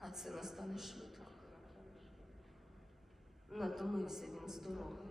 А це настане швидко. Натомився він з дороги.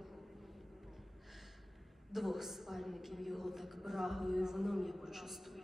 Двох спальників його так брагою і я почастую,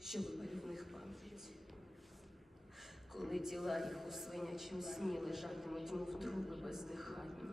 що випалю в них пам'ять. Коли тіла їх у свинячім сні лежатимуть, мов труби бездиханні,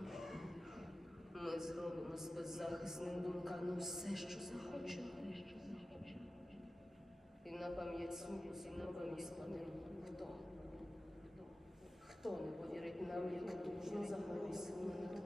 ми зробимо з беззахисним думками все, що захочемо. І на пам'ять смутку і на вині спадемо. Хто? Хто не повірить нам, як тужно загоросив ми над?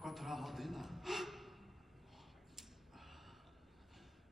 Котра година?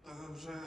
Е, Вже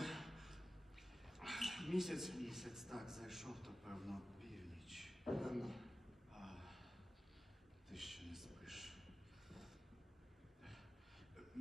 місяць місяць так зайшов, то певно північ. А ти ще не спиш.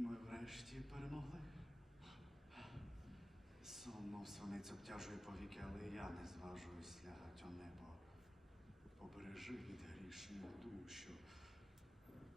Ми врешті перемогли. Сон, мов свинець обтяжує повіки, але я не зважуюсь лягать о небо. Побережи від грішних душ,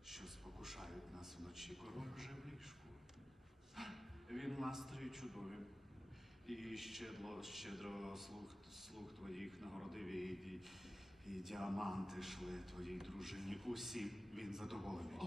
що спокушають нас вночі, король вже в ліжку. Він настрій чудовим. І щедло, щедро слуг, слуг твоїх нагородив і, і, і діаманти шли твоїй дружині. Усім він задоволений.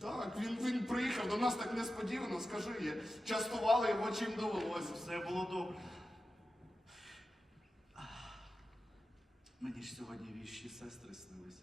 Так, він, він приїхав до нас так несподівано, скажи є. Частували його чим довелося. Все було добре. Мені ж сьогодні віщі сестри снились.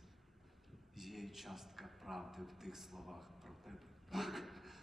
Є частка правди в тих словах про тебе.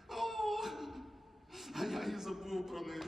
О, а я і забув про них.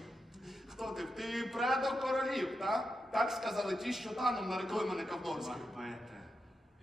Хто ти? Ти предок королів, так? Так сказали ті, що таном нарекли мене Кавдорським. Варпете,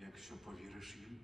якщо повіриш їм,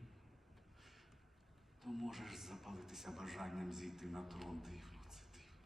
можеш запалитися бажанням зійти на трон дивно. Це дивно.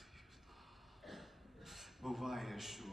Дивно. Буває, що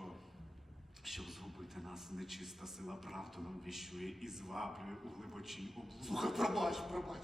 щоб згубити нас, нечиста сила правду нам віщує і зваблює у глибочій облуді. Слухай, пробач, пробач.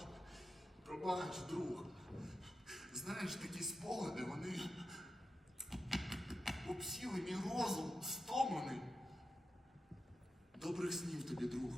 Пробач, друг. Знаєш, такі спогади, вони обсіли мій розум, стомлений. Добрих снів тобі, друг.